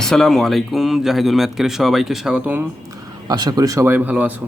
আসসালামু আলাইকুম, জাহিদুল ম্যাথকের সবাইকে স্বাগতম। আশা করি সবাই ভালো আছো।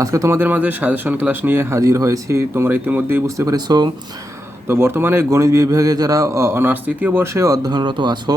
আজকে তোমাদের মাঝে সাজেশন ক্লাস নিয়ে হাজির হয়েছি। তোমরা ইতিমধ্যেই বুঝতে পেরেছ। তো বর্তমানে গণিত বিভাগে যারা অনার্স তৃতীয় বর্ষে অধ্যয়নরত আছো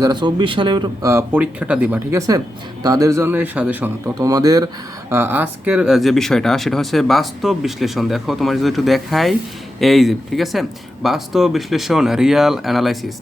যারা চব্বিশ সালের পরীক্ষাটা দিবা, ঠিক আছে? তাদের জন্য এই সাজেশন। তো তোমাদের আজকের যে বিষয়টা, সেটা হচ্ছে বাস্তব বিশ্লেষণ। দেখো, তোমার যদি একটু দেখাই। এই যে, ঠিক আছে? বাস্তব বিশ্লেষণ, রিয়াল অ্যানালাইসিস।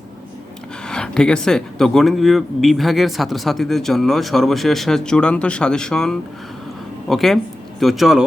ঠিক আছে? তো গণিত বিভাগের ছাত্রছাত্রীদের জন্য সর্বশেষ চূড়ান্ত সাজেশন ওকে তো চলো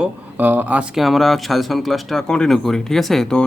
আজকে আমরা সাজেশন ক্লাসটা কন্টিনিউ করি, ঠিক আছে? তো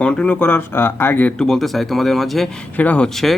কন্টিনিউ করার আগে একটু বলতে চাই তোমাদের মাঝে, সেটা হচ্ছে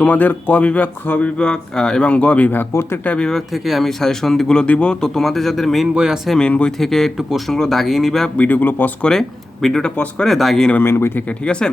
তোমাদের ক বিভাগ, খ বিভাগ এবং গ বিভাগ। প্রত্যেকটা বিভাগ থেকে আমি সাজেশনগুলো দিব। তো তোমাদের যাদের মেইন বই আছে মেইন বই থেকে একটু প্রশ্নগুলো দাগিয়ে নিবা ভিডিওগুলো পজ করে। ভিডিওটা পজ করে দাগিয়ে নেবে মেন বই থেকে, ঠিক আছে?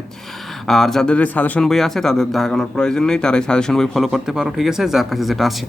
আর যাদের সাজেশন বই আছে, তাদের দাগানোর প্রয়োজন নেই, তারা এই সাজেশন বই ফলো করতে পারো, ঠিক আছে? যার কাছে যেটা আছে।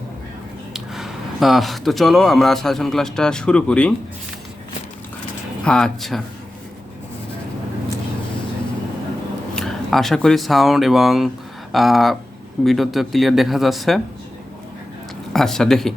তো চলো আমরা সাজেশন ক্লাসটা শুরু করি। আচ্ছা। আশা করি সাউন্ড এবং ভিডিওতে ক্লিয়ার দেখা যাচ্ছে। আচ্ছা দেখি।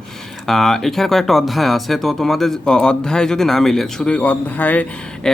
এখানে কয়েকটা অধ্যায় আছে। তো তোমাদের অধ্যায় যদি না মিলে, শুধু অধ্যায়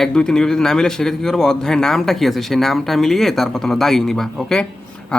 এক, দুই, তিন যদি না মিলে, সেক্ষেত্রে কী করব? অধ্যায়ের নামটা কী আছে? সেই নামটা মিলিয়ে তারপর তোমরা দাগিয়ে নিবা, ওকে?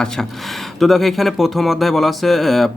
আচ্ছা। তো দেখো, এখানে প্রথম অধ্যায় বলা আছে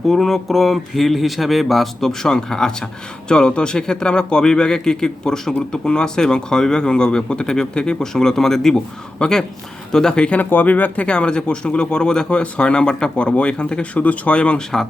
পূর্ণক্রম ফিল হিসাবে বাস্তব সংখ্যা। আচ্ছা চলো, তো সেক্ষেত্রে আমরা ক বিভাগে কী কী প্রশ্ন গুরুত্বপূর্ণ আছে এবং খ বিভাগ এবং গ বিভাগ? প্রত্যেকটা বিভাগ থেকেই প্রশ্নগুলো তোমাদের দিব, ওকে? তো দেখো, এখানে ক বিভাগ থেকে আমরা যে প্রশ্নগুলো পড়ব, দেখো, ছয় নাম্বারটা পড়ব। এখান থেকে শুধু ছয় এবং সাত।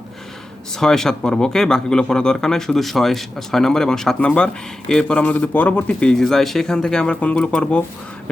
ছয় সাত পর্ব, ওকে? বাকিগুলো পড়া দরকার নাই, শুধু ছয় ছয় নাম্বার এবং সাত নাম্বার। এরপর আমরা যদি পরবর্তী পেজে যাই, সেখান থেকে আমরা কোনগুলো করব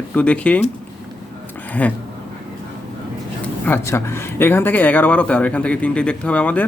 একটু দেখি। হ্যাঁ। আচ্ছা এখান থেকে এগারো, বারো, তেরো, এখান থেকে তিনটেই দেখতে হবে আমাদের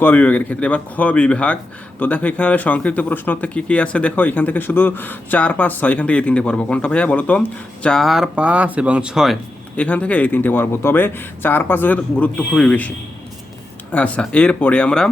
ক বিভাগের ক্ষেত্রে। এবার খ বিভাগ, তো দেখো এখানে সংক্ষিপ্ত প্রশ্নতে কী কী আছে? দেখো, এখান থেকে শুধু চার, পাঁচ, ছয়, এখান থেকে এই তিনটে পর্ব। কোনটা ভাইয়া বলো তো? চার, পাঁচ এবং ছয়, এখান থেকে এই তিনটে পর্ব। তবে চার, পাঁচের গুরুত্ব খুবই বেশি। আচ্ছা এরপরে আমরা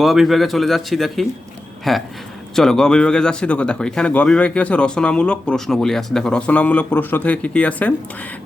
গ বিভাগে চলে যাচ্ছি, দেখি। হ্যাঁ চলো গ বিভাগে যাচ্ছি, দেখো দেখো, এখানে গ বিভাগে কী আছে? রচনামূলক প্রশ্ন প্রশ্নগুলি আছে। দেখো, রচনামূলক প্রশ্ন থেকে কী কী আছে?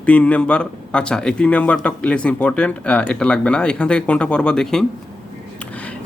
তিন নাম্বার আচ্ছা এই তিন নাম্বারটা লেস ইম্পর্টেন্ট এটা লাগবে না। এখান থেকে কোনটা পড়বা দেখি।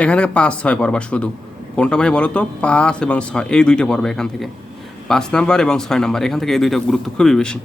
এখান থেকে পাঁচ, ছয় পড়বা শুধু। কোনটা ভাই বলো তো? পাঁচ এবং ছয়, এই দুইটা পড়বে এখান থেকে। পাঁচ নাম্বার এবং ছয় নাম্বার। এখান থেকে এই দুইটা গুরুত্ব খুবই বেশি।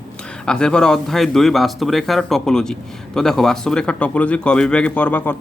আসার পর অধ্যায় দুই বাস্তব রেখার টপোলজি। তো দেখো বাস্তব রেখার টপোলজি ক বিভাগে পড়বা, কত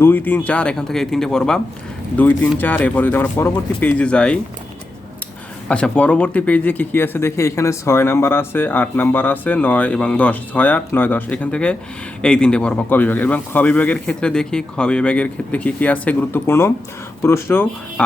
দুই, তিন, চার, এখান থেকে এই তিনটে পড়বা। দুই, তিন, চার, এরপর যদি আমরা পরবর্তী পেজে যাই আচ্ছা পরবর্তী পেজে কী কী আছে দেখে? এখানে ছয় নাম্বার আছে, আট নাম্বার আছে, নয় এবং দশ। ছয়, আট, নয়, দশ। এখান থেকে এই তিনটে পর্ব, ক বিভাগের এবং খ বিভাগের ক্ষেত্রে দেখি, খ বিভাগের ক্ষেত্রে কী কী আছে? গুরুত্বপূর্ণ প্রশ্ন।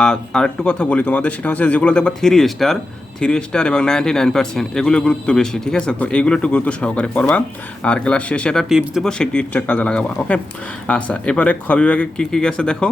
আর আরেকটু কথা বলি তোমাদের, সেটা হচ্ছে যেগুলো দেখবা থ্রি স্টার থ্রি স্টার এবং নাইনটি নাইন পার্সেন্ট এগুলো গুরুত্ব বেশি, ঠিক আছে? তো এগুলো একটু গুরুত্ব সহকারে পড়বা। আর ক্লাস শেষে একটা টিপস দেবো, সেই টিপসটা কাজে লাগাবা ওকে আচ্ছা এবারে খ বিভাগে কী কী গেছে দেখো?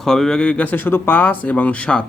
খ বিভাগে গেছে শুধু পাঁচ এবং সাত।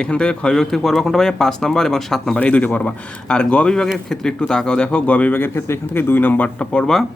এখান থেকে ক্ষয় থেকে পড়বা কোনটা ভাই পাঁচ নাম্বার এবং সাত নাম্বার, এই দুইটা পর্বা। আর গ বিভাগের ক্ষেত্রে একটু তাকাও, দেখো, গ বিভাগের ক্ষেত্রে এখান থেকে দুই নাম্বারটা পর্বা।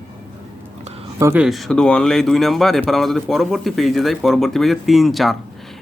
ওকে, শুধু অনলাইন দুই নাম্বার, এরপর আমরা যদি পরবর্তী পেজে যাই, পরবর্তী পেজে তিন, চার।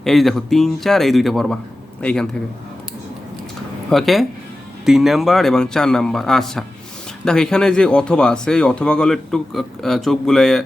এই দেখো, তিন, চার, এই দুইটা পর্বা, এইখান থেকে। ওকে, তিন নাম্বার এবং চার নাম্বার আচ্ছা। দেখো, এখানে যে অথবা আছে, এই অথবাগুলো একটু চোখ বুলিয়ে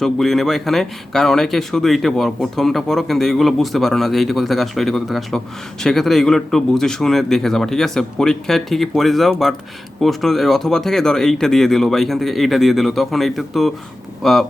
চোখ বুলিয়ে নেব। এখানে কারণ অনেকে শুধু এইটা পড়ো, প্রথমটা পড়ো, কিন্তু এইগুলো বুঝতে পারো না যে এইটা কোথা থেকে আসলো, এইটা কোথা থেকে আসলো। সেক্ষেত্রে এগুলো একটু বুঝে শুনে দেখে যাবা, ঠিক আছে? পরীক্ষায় ঠিকই পড়ে যাও বাট প্রশ্ন অথবা থেকে ধরো এইটা দিয়ে দিলো বা এখান থেকে এইটা দিয়ে দিলো, তখন এইটা তো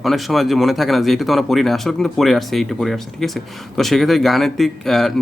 অনেক সময় যে মনে থাকে না যে এইটা তো আমরা পড়ি না, আসলে কিন্তু পড়ে আসছে, এইটা পড়ে আসছে, ঠিক আছে? তো সেক্ষেত্রে গাণিতিক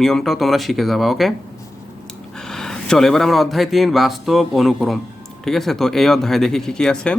নিয়মটাও তোমরা শিখে যাবা, ওকে? চলো, এবার আমরা অধ্যায় তিন, বাস্তব অনুক্রম। ঠিক আছে? তো এই অধ্যায় দেখি কী কী আছে।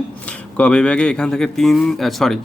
ক বিভাগে এখান থেকে তিন সরি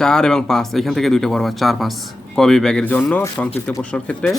চার এবং পাঁচ, এখান থেকে দুইটা পড়বা, চার, পাঁচ। ক বিভাগের জন্য সংক্ষিপ্ত প্রশ্নের ক্ষেত্রে।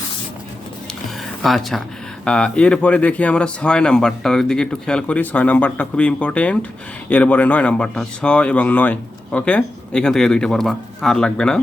আচ্ছা এরপরে দেখি আমরা ছয় নাম্বারটার দিকে একটু খেয়াল করি। ছয় নাম্বারটা খুবই ইম্পর্টেন্ট এরপরে নয় নাম্বারটা, ছয় এবং নয় ওকে এখান থেকে দুইটা পড়বা, আর লাগবে না।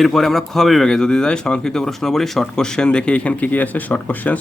এরপরে আমরা খ বিভাগে যদি যাই, সংক্ষিপ্ত প্রশ্ন বলি শর্ট কোশ্চেন দেখি এখানে কী কী আছে শর্ট কোশ্চেন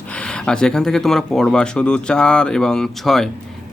আচ্ছা এখান থেকে তোমরা পড়বা শুধু চার এবং ছয়।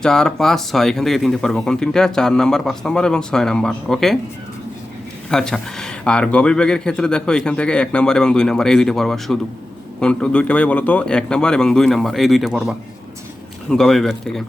চার, পাঁচ, ছয়। এখান থেকে তিনটে পড়বা কোন তিনটা? চার নাম্বার, পাঁচ নাম্বার এবং ছয় নাম্বার, ওকে? আচ্ছা আর গ বিভাগের ক্ষেত্রে দেখো এখান থেকে এক নাম্বার এবং দুই নাম্বার, এই দুইটা পড়বা শুধু। কোনটা, দুইটা ভাই বলো তো? এক নাম্বার এবং দুই নাম্বার, এই দুইটা পড়বা গ বিভাগ থেকে।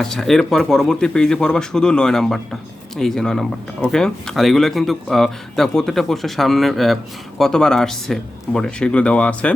আচ্ছা এরপর পরবর্তী পেজে পড়বা শুধু নয় নাম্বারটা, এই যে নয় নাম্বারটা, ওকে? আর এগুলো কিন্তু প্রত্যেকটা প্রশ্নের সামনে কতবার আসছে বোর্ডে, সেগুলো দেওয়া আছে।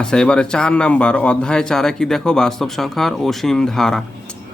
আচ্ছা এবারে চার নাম্বার, অধ্যায় চারে কি দেখো? বাস্তব সংখ্যার অসীম ধারা।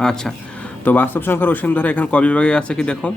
আচ্ছা তো বাস্তব সংখ্যার অসীম ধারা এখানে ক বিভাগে আছে কি দেখো?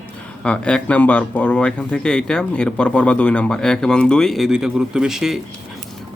এক নাম্বার পর্ব এখান থেকে এইটা এরপর পর্ব দুই নাম্বার, এক এবং দুই, এই দুইটা গুরুত্ব বেশি।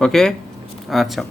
ওকে আচ্ছা।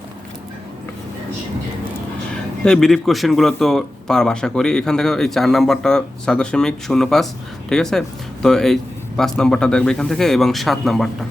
এই ব্রিফ কোশ্চেনগুলো তো পার আশা করি। এখান থেকে এই চার নাম্বারটা সাত দশমিক শূন্য পাঁচ, ঠিক আছে? তো এই পাঁচ নাম্বারটা দেখবে এখান থেকে এবং সাত নাম্বারটা।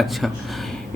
আচ্ছা।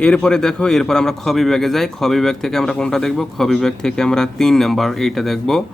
এরপরে দেখো, এরপর আমরা খ বিভাগে যাই। খ বিভাগ থেকে আমরা কোনটা দেখব? খ বিভাগ থেকে আমরা তিন নাম্বার এইটা দেখব।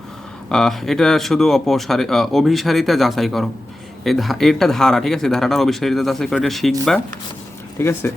এটা শুধু অপসারি অভিসারিতা যাচাই করো। এই এটা ধারা, ঠিক আছে? ধারাটার অভিসারিতা যাচাই করে এটা শিখবা। ঠিক আছে?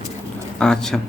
আচ্ছা।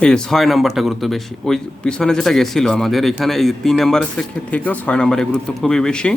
এই যে ছয় নাম্বারটা গুরুত্ব বেশি। ওই পিছনে যেটা গেছিল আমাদের, এখানে এই যে তিন নাম্বারের থেকে- থেকেও ছয় নাম্বারের গুরুত্ব খুবই বেশি।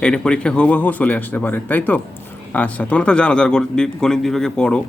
এটা পরীক্ষা হুবহু চলে আসতে পারে, তাই তো? আচ্ছা তোমরা তো জানো, যারা গণিত বিভাগে পড়ো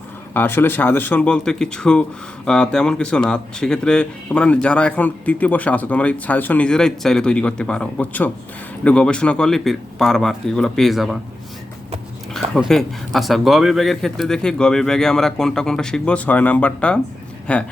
আসলে সাজেশন বলতে কিছু তেমন কিছু না। সেক্ষেত্রে তোমরা যারা এখন তৃতীয় বর্ষে আছো তোমরা এই সাজেশন নিজেরাই চাইলে তৈরি করতে পারো বুঝছ? একটু গবেষণা করলে পারবা আর কি, এগুলো পেয়ে যাবা। ওকে আচ্ছা গ বিভাগের ক্ষেত্রে দেখি গ বিভাগে আমরা কোনটা কোনটা শিখব? ছয় নাম্বারটা। হ্যাঁ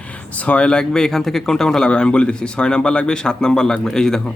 ছয় লাগবে এখান থেকে কোনটা কোনটা লাগবে? আমি বলে দিচ্ছি ছয় নাম্বার লাগবে সাত নাম্বার লাগবে। এই যে দেখো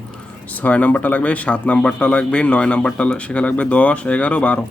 ছয় নাম্বারটা লাগবে সাত নাম্বারটা লাগবে নয় নাম্বারটা শেখা লাগবে দশ এগারো বারো।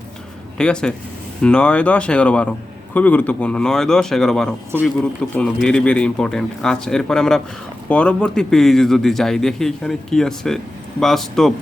ঠিক আছে? নয় দশ এগারো বারো। খুবই গুরুত্বপূর্ণ। নয় দশ, এগারো, বারো, খুবই গুরুত্বপূর্ণ ভেরি ভেরি ইম্পর্টেন্ট আচ্ছা এরপরে আমরা পরবর্তী পেজে যদি যাই, দেখি এখানে কি আছে। বাস্তব,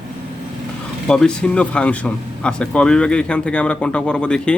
অবিচ্ছিন্ন ফাংশন আচ্ছা ক বিভাগে এখান থেকে আমরা কোনটা পড়ব দেখি।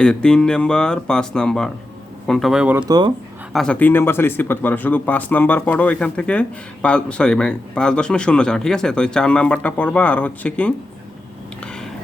এই যে তিন নাম্বার পাঁচ নাম্বার কোনটা ভাই বলো তো? আচ্ছা তিন নাম্বার সালে স্কিপ করতে পারো। শুধু পাঁচ নাম্বার পড়ো এখান থেকে। পাঁচ সরি মানে পাঁচ দশমিক শূন্য চার, ঠিক আছে? তো চার নাম্বারটা পড়বা, আর হচ্ছে কি?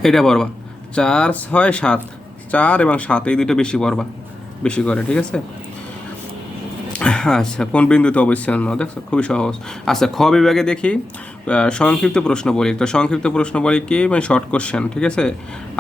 এটা পড়বা। চার, ছয়, সাত। চার এবং সাত, এই দুটো বেশি পড়বা বেশি করে, ঠিক আছে? আচ্ছা কোন বিন্দুতে অবস্থান? দেখছ, খুবই সহজ। আচ্ছা খ বিভাগে দেখি সংক্ষিপ্ত প্রশ্ন বলি। তো সংক্ষিপ্ত প্রশ্ন বলি কি? মানে শর্ট কোশ্চেন ঠিক আছে?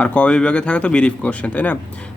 আর ক বিভাগে থাকে তো বিরিফ কোশ্চেন তাই না?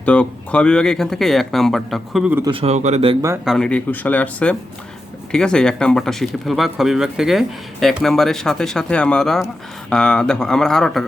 তো খ বিভাগে এখান থেকে এক নাম্বারটা খুবই গুরুত্ব সহকারে দেখবা, কারণ এটি একুশ সালে আসছে। ঠিক আছে? এক নাম্বারটা শিখে ফেলবা খ বিভাগ থেকে। এক নাম্বারের সাথে সাথে আমরা দেখো, আমরা আরও একটা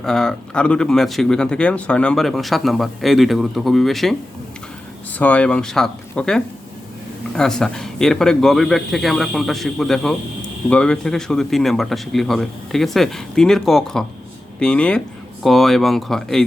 আরও দুটো ম্যাথ শিখব এখান থেকে। ছয় নাম্বার এবং সাত নাম্বার, এই দুইটা গুরুত্ব খুবই বেশি। ছয় এবং সাত, ওকে? আচ্ছা এরপরে গবে ব্যাগ থেকে আমরা কোনটা শিখব দেখো। গবে ব্যাগ থেকে শুধু তিন নাম্বারটা শিখলেই হবে, ঠিক আছে? তিনের ক, খ। তিনের ক এবং খ, এই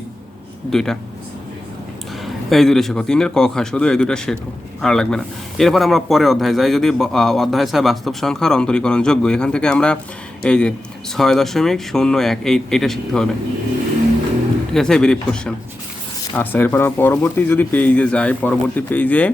দুইটা। এই দুটো শেখো, তিনের ক খ, শুধু এই দুটো শেখো, আর লাগবে না। এরপর আমরা পরে অধ্যায় যাই, যদি অধ্যায় চাই বাস্তব সংখ্যার অন্তরীকরণ যোগ্য, এখান থেকে আমরা এই যে ছয় দশমিক শূন্য এক, এই এইটা শিখতে হবে। ঠিক আছে ব্রিফ কোশ্চেন আচ্ছা এরপর আমরা পরবর্তী যদি পেজে যাই, পরবর্তী পেজে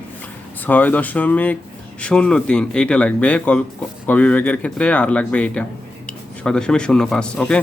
ছয় দশমিক শূন্য তিন, এইটা লাগবে, কবি- কবি বিভাগের ক্ষেত্রে, আর লাগবে এইটা, ছয় দশমিক শূন্য পাঁচ ওকে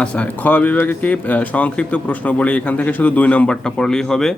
আচ্ছা খ বিভাগে কি সংক্ষিপ্ত প্রশ্ন বলি, এখান থেকে শুধু দুই নম্বরটা পড়লেই হবে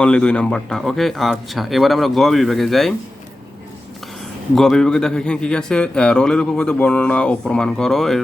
অনলি দুই নম্বরটা ওকে আচ্ছা এবার আমরা গ বিভাগে যাই। গ বিভাগে দেখো, এখানে কী কী আছে? রোলের উপপাদ্য বর্ণনা ও প্রমাণ করো, এর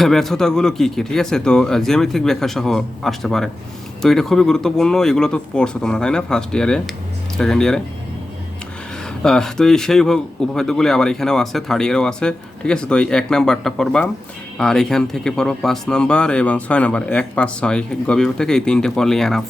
ব্যর্থতাগুলো কী কী, ঠিক আছে? তো জ্যামিতিক ব্যাখ্যা সহ আসতে পারে। তো এটা খুবই গুরুত্বপূর্ণ, এগুলো তো পড়ছো তোমরা, তাই না? ফার্স্ট ইয়ারে সেকেন্ড ইয়ারে তো এই সেই উপ- উপপাদ্যগুলি আবার এখানেও আছে থার্ড ইয়ারেও আছে ঠিক আছে? তো এই এক নাম্বারটা পড়বা আর এখান থেকে পড়বা পাঁচ নাম্বার এবং ছয় নাম্বার এক পাঁচ ছয় গভীর থেকে এই তিনটে পড়লে এনাফ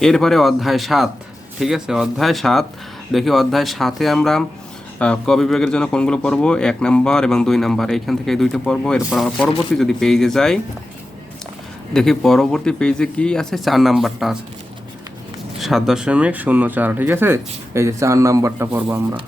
এরপরে অধ্যায় সাত ঠিক আছে? অধ্যায় সাত দেখি অধ্যায় সাতে আমরা আহ, ক বিভাগের জন্য কোনগুলো পড়ব? এক নাম্বার এবং দুই নাম্বার এইখান থেকে এই দুইটা পড়ব। এরপর আমরা পরবর্তী যদি পেজে যাই দেখি পরবর্তী পেজে কি আছে? চার নাম্বারটা আছে। সাত দশমিক শূন্য চার, ঠিক আছে? এই যে চার নাম্বারটা পড়ব আমরা।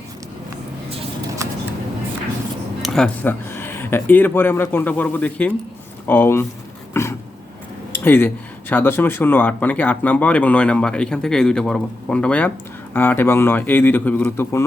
আচ্ছা এরপরে আমরা কোনটা পড়ব দেখি? এই যে সাত দশমিক শূন্য আট মানে কি আট নাম্বার এবং নয় নাম্বার, এইখান থেকে এই দুইটা পড়ব। কোনটা ভাইয়া? আট এবং নয়, এই দুইটা খুবই গুরুত্বপূর্ণ।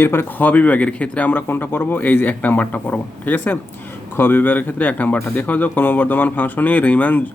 এরপরে খ বিভাগের ক্ষেত্রে আমরা কোনটা পড়ব? এই যে এক নাম্বারটা পড়ব, ঠিক আছে? খ বিভাগের ক্ষেত্রে এক নাম্বারটা। দেখো যে ক্রমবর্ধমান ফাংশনে রিমান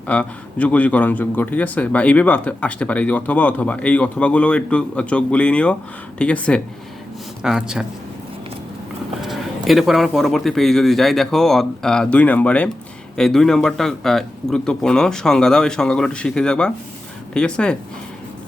যুগজীকরণযোগ্য ঠিক আছে? বা এইভাবে আস- আসতে পারে, এই যে অথবা অথবা। এই অথবাগুলো একটু চোখ বুলিয়ে নিও, ঠিক আছে? আচ্ছা। এরপর আমরা পরবর্তী পেজ যদি যাই, দেখো দুই নম্বরে। এই দুই নম্বরটা গুরুত্বপূর্ণ। সংজ্ঞা দাও, এই সংজ্ঞাগুলো একটু শিখে যাবা, ঠিক আছে?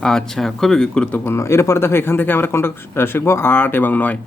আচ্ছা খুবই গুরুত্বপূর্ণ। এরপরে দেখো, এখান থেকে আমরা কোনটা শিখব? আট এবং নয়।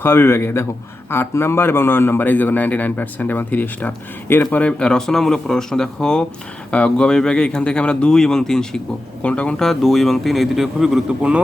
খ বিভাগে দেখো আট নাম্বার এবং নয় নাম্বার এই জায়গায় নাইনটি নাইন পার্সেন্ট এবং থ্রি স্টার এরপরে রচনামূলক প্রশ্ন দেখো আহ, গ বিভাগে এখান থেকে আমরা দুই এবং তিন শিখব। কোনটা কোনটা? দুই এবং তিন এই দুটো খুবই গুরুত্বপূর্ণ।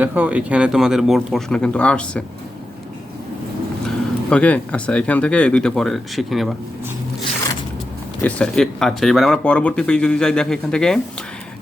দেখো এখানে তোমাদের বোর্ড প্রশ্ন কিন্তু আসছে। ওকে আচ্ছা এখান থেকে এই দুইটা পরে শিখে নেবা। আচ্ছা এবার আমরা পরবর্তী পেজ যদি যাই দেখো এখান থেকে।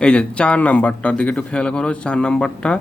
এই যে চার নাম্বারটার দিকে একটু খেয়াল করো চার নাম্বারটা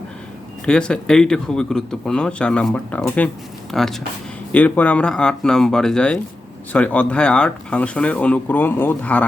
ঠিক আছে? এইটা খুবই গুরুত্বপূর্ণ, চার নাম্বারটা ওকে আচ্ছা এরপর আমরা আট নাম্বারে যাই। সরি অধ্যায় আট, ফাংশনের অনুক্রম ও ধারা।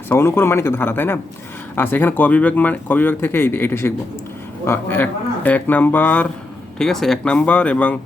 আচ্ছা অনুক্রম মানে তো ধারা, তাই না? আচ্ছা এখানে কবিবেগ মানে কবিবেগ থেকে এই- এইটা শিখব। এক এক নাম্বার, ঠিক আছে? এক নাম্বার এবং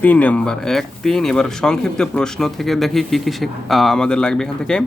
তিন নাম্বার। এক, তিন, এবার সংক্ষিপ্ত প্রশ্ন থেকে দেখি কী কী আমাদের লাগবে এখান থেকে।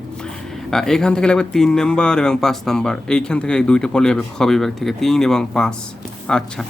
এখান থেকে লাগবে তিন নাম্বার এবং পাঁচ নাম্বার। এইখান থেকে এই দুইটা পড়লে হবে খ বিভাগ থেকে তিন এবং পাঁচ। আচ্ছা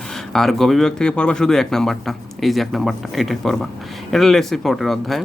আর গবি বিভাগ থেকে পড়বা শুধু এক নাম্বারটা, এই যে এক নাম্বারটা, এটা পড়বা। এটা লেস ইম্পর্টেন্ট অধ্যায়,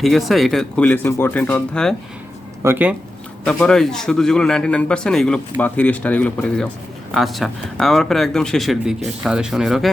ঠিক আছে? এটা খুবই লেস ইম্পর্টেন্ট অধ্যায় ওকে তারপরে শুধু যেগুলো নাইনটি নাইন পার্সেন্ট এইগুলো বা থ্রি স্টার এগুলো পড়ে যাও। আচ্ছা আমার পরে একদম শেষের দিকে সাজেশনের ওকে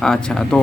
আচ্ছা তো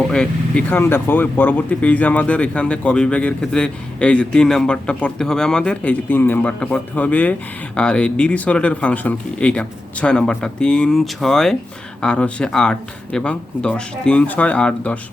এখান দেখো পরবর্তী পেজে আমাদের এখান থেকে কবি বিভাগের ক্ষেত্রে এই যে তিন নাম্বারটা পড়তে হবে আমাদের, এই যে তিন নাম্বারটা পড়তে হবে, আর এই ডিরি সলেটের ফাংশন কি? এইটা, ছয় নাম্বারটা তিন, ছয়, আর হচ্ছে আট এবং দশ। তিন, ছয় আট দশ।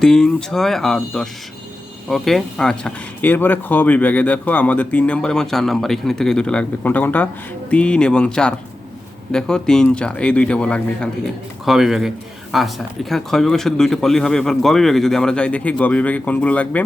তিন, ছয় আট দশ। ওকে আচ্ছা। এরপরে খ বিভাগে দেখো, আমাদের তিন নাম্বার এবং চার নাম্বার এখানে থেকে দুটো লাগবে। কোনটা কোনটা? তিন এবং চার। দেখো, তিন, চার, এই দুইটা লাগবে এখান থেকে খ বিভাগে। আচ্ছা এখানে খ বিভাগে শুধু দুইটা পড়লেই হবে। এবার গ বিভাগে যদি আমরা যাই দেখি, গ বিভাগে কোনগুলো লাগবে?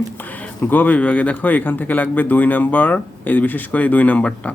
গ বিভাগে দেখো, এখান থেকে লাগবে দুই নাম্বার, এই বিশেষ করে দুই নাম্বারটা।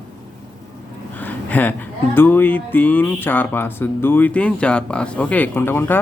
হ্যাঁ দুই, তিন, চার, পাঁচ। দুই, তিন, চার, পাঁচ। ওকে, কোনটা কোনটা?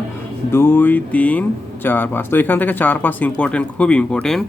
দুই, তিন, চার, পাঁচ। তো এখান থেকে চার, পাঁচ ইম্পর্টেন্ট খুব ইম্পর্টেন্ট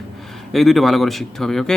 এই দুইটা ভালো করে শিখতে হবে, ওকে?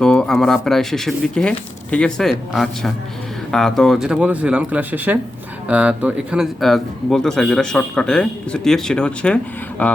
তো আমরা প্রায় শেষের দিকে, ঠিক আছে? আচ্ছা। তো যেটা বলতেছিলাম, ক্লাস শেষে তো এখানে বলতে চাই যেটা শর্টকাটে কিছু টিপস সেটা হচ্ছে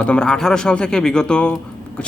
তোমরা আঠারো সাল থেকে বিগত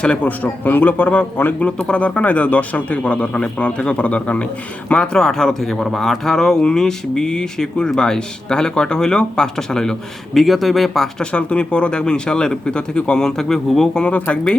ছেলে প্রশ্ন, কোনগুলো পড়বা? অনেকগুলো তো পড়া দরকার নাই দশ সাল থেকে পড়া দরকার নেই, পনেরো থেকেও পড়া দরকার নেই, মাত্র আঠারো থেকে পড়বা, আঠারো, উনিশ, বিশ, একুশ, বাইশ, তাহলে কয়টা হইল? পাঁচটা সাল হইল। বিগত এই ভাই পাঁচটা সাল তুমি পড়ো, দেখবে ইনশাল্লাহ এর ভিতর থেকে কমন থাকবে, হুবহু কমন তো থাকবেই।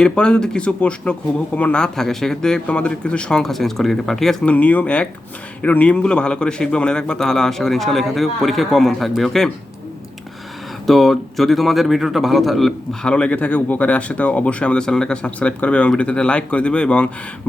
এরপরে যদি কিছু প্রশ্ন হুবহু কমন না থাকে, সেক্ষেত্রে তোমাদের কিছু সংখ্যা চেঞ্জ করে দিতে পারে, ঠিক আছে? কিন্তু নিয়ম এক একটু নিয়মগুলো ভালো করে শিখবে, মনে রাখবা, তাহলে আশা করি ইনশাল্লাহ এখান থেকে পরীক্ষা কমন থাকবে, ওকে? তো যদি তোমাদের ভিডিওটা ভালো ভালো লেগে থাকে, উপকারে আসে, তো অবশ্যই আমাদের চ্যানেলটাকে সাবস্ক্রাইব করবে এবং ভিডিওতে লাইক করে দেবে এবং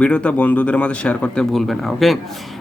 ভিডিওটা বন্ধুদের মাঝে শেয়ার করতে ভুলবে না, ওকে?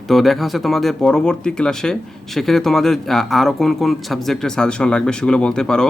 তো দেখা হচ্ছে তোমাদের পরবর্তী ক্লাসে সেক্ষেত্রে তোমাদের আরও কোন কোন সাবজেক্টের সাজেশন লাগবে সেগুলো বলতে পারো,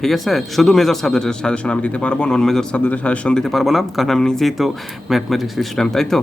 ঠিক আছে? শুধু মেজর সাবজেক্টের সাজেশন আমি দিতে পারব নন মেজর সাবজেক্টের সাজেশন দিতে পারব না, কারণ আমি নিজেই তো ম্যাথমেটিক্স স্টুডেন্ট তাই তো?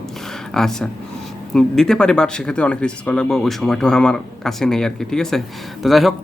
আচ্ছা। দিতে পারি বাট সেক্ষেত্রে অনেক রিসার্চ করা লাগবে, ওই সময়টাও আমার কাছে নেই আর কি, ঠিক আছে? তো যাই হোক,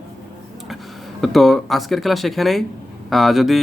তো আজকের খেলা সেখানেই যদি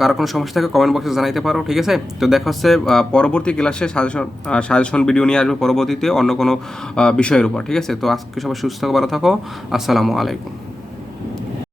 কারও কোনো সমস্যা থাকে কমেন্ট বক্সে জানাইতে পারো, ঠিক আছে? তো দেখা হচ্ছে পরবর্তী ক্লাসে সাজেশন সাজেশন ভিডিও নিয়ে আসবে পরবর্তীতে অন্য কোনো বিষয়ের উপর, ঠিক আছে? তো আজকে সবাই সুস্থ থাকো, ভালো থাকো। আসসালামু আলাইকুম।